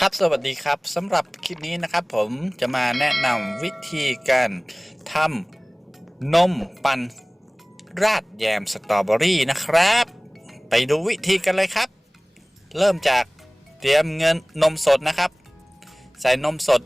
ครับสวัสดีครับสำหรับคลิปนี้นะครับ ผมจะมาแนะนำวิธีการทำนมปั่นราดแยมสตรอเบอรี่นะครับ ไปดูวิธีกันเลยครับ เริ่มจากเตรียมเงินนมสดนะครับ ใส่นมสด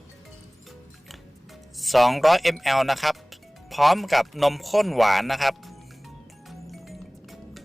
200 ml นะครับ พร้อมกับนมข้นหวานนะครับ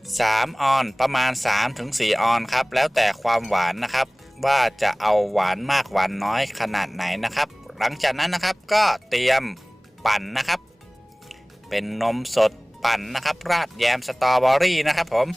3 ออนประมาณ 3-4 ออนครับ แล้วแต่ความหวานนะครับ ว่าจะเอาหวานมากหวานน้อยขนาดไหนนะครับ หลังจากนั้นนะครับก็เตรียมปั่นนะครับ เป็นนมสดปั่นนะครับ ราดแยมสตรอเบอรี่นะครับผม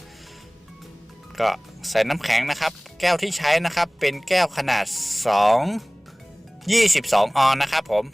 ก็ใส่น้ำแข็งนะครับ แก้วที่ใช้นะครับเป็นแก้วขนาด 2 22 ออนนะครับผม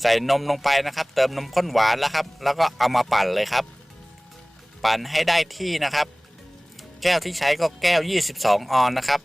ใส่นมลงไปนะครับ เติมนมข้นหวานแล้วครับ แล้วก็เอามาปั่นเลยครับ ปั่นให้ได้ที่นะครับ แก้วที่ใช้ก็แก้ว 22 ออนนะครับ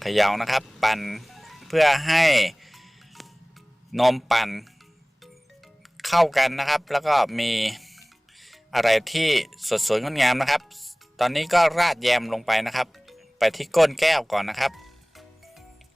เขย่านะครับ ปั่นเพื่อให้นมปั่นเข้ากันนะครับ แล้วก็มีอะไรที่สดสวยงดงามนะครับ ตอนนี้ก็ราดแยมลงไปนะครับ ไปที่ก้นแก้วก่อนนะครับ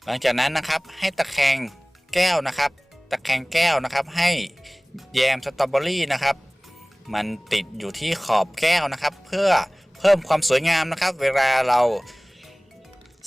หลังจากนั้นนะครับให้ตะแคงแก้วนะครับ ตะแคงแก้วนะครับให้ แยมสตรอเบอรี่นะครับ มันติดอยู่ที่ขอบแก้วนะครับ เพื่อเพิ่มความสวยงามนะครับ เวลาเรา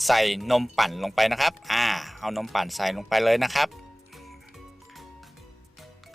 ใส่นมปั่นลงไปนะครับ อ่า เอานมปั่นใส่ลงไปเลยนะครับ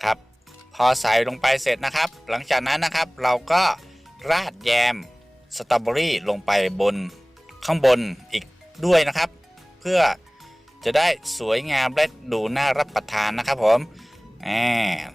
ครับ พอใส่ลงไปเสร็จนะครับ หลังจากนั้นนะครับ เราก็ราดแยมสตรอเบอรี่ลงไปบนข้างบนอีกด้วยนะครับ เพื่อจะได้สวยงามและดูน่ารับประทานนะครับผม อ่า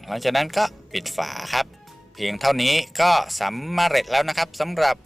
หลังจากนั้นก็ปิดฝาครับ เพียงเท่านี้ก็สำเร็จแล้วนะครับสำหรับ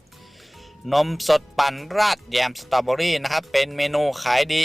นมสดปั่นราดแยมสตรอเบอรี่นะครับ เป็นเมนูขายดี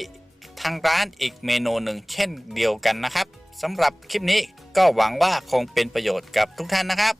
ทางร้านอีกเมนูหนึ่งเช่นเดียวกันนะครับสำหรับคลิปนี้ก็หวังว่าคงเป็นประโยชน์กับทุกท่านนะครับ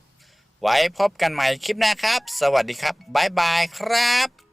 ไว้พบกันใหม่คลิปหน้าครับ สวัสดีครับบ๊ายบายครับ